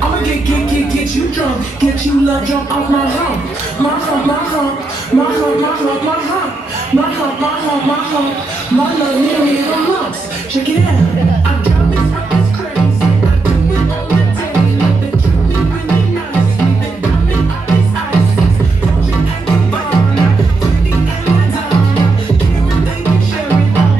I'ma get, get, get, get you drunk. Get you love drunk off my hump. My hump, my hump. My hump, my hump, my hump. My my my. My love.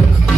you.